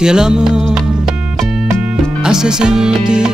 Si el amor hace sentir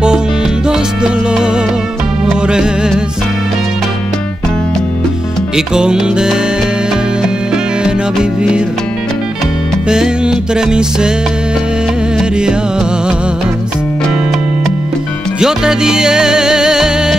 hondos dolores y condena vivir entre miserias, yo te diera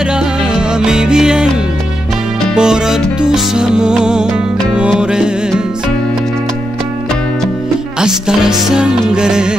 hasta la sangre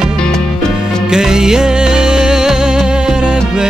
que hierve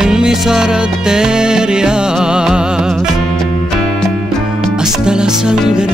en mis arterias, hasta la sangre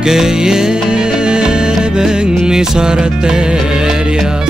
que hierve en mis arterias.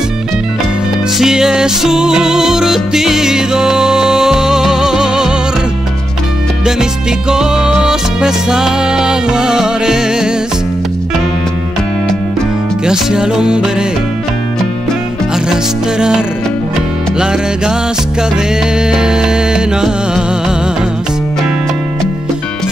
Si es surtidor de místicos pesares que hace al hombre arrastrar largas cadenas.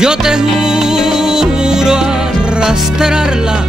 Yo te juro arrastrarla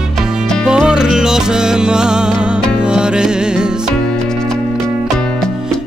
por los mares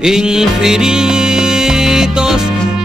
infinitos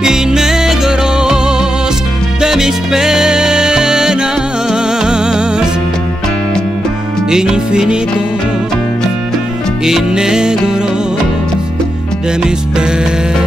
y negros de mis penas. Infinitos y negros de mis penas.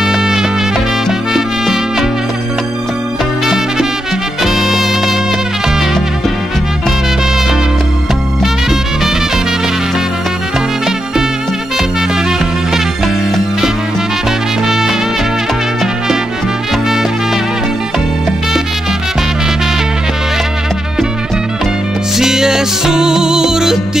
Es surtidor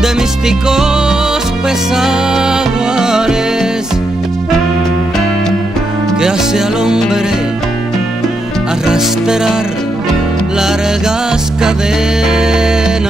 de místicos pesares que hace al hombre arrastrar largas cadenas.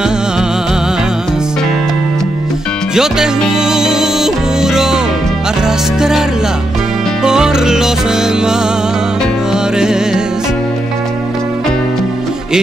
Yo te juro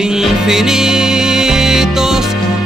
infinitos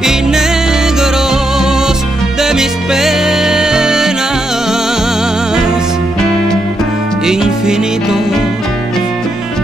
y negros de mis penas, infinitos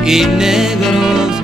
y negros